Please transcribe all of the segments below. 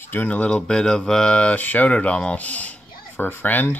She's doing a little bit of a shout out almost for a friend.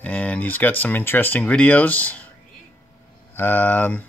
And he's got some interesting videos. Um,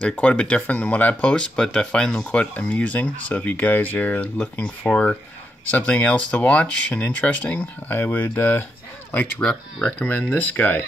they're quite a bit different than what I post, but I find them quite amusing. So if you guys are looking for something else to watch and interesting, I would uh, like to recommend this guy.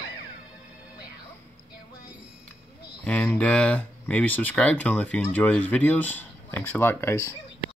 And uh, maybe subscribe to him if you enjoy his videos. Thanks a lot, guys.